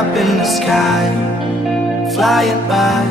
up in the sky, flying by.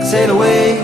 Sail away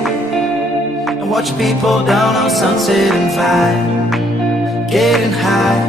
and watch people down on sunset and fly, getting high.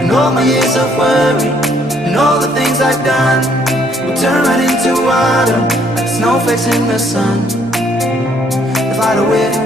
And all my years of worry and all the things I've done will turn right into water like snowflakes in the sun. If I'd a wish,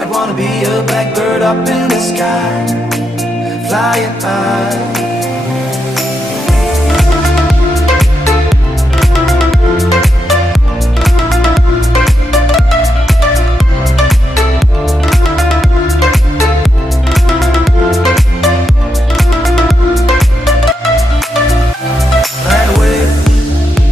I'd wanna be a blackbird up in the sky, flying high.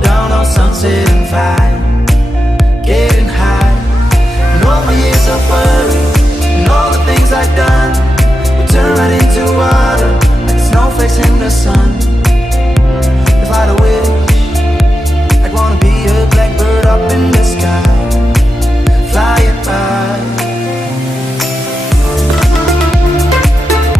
Down on sunset and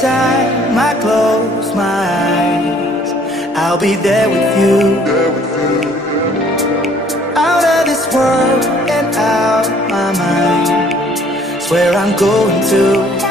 time I close my eyes, I'll be there with you. Out of this world and out my mind, It's where I'm going to.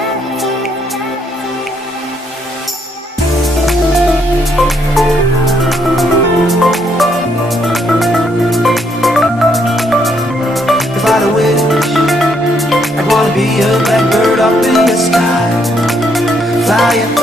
If I'd wish, I'd wanna be a blackbird up in the sky quiet.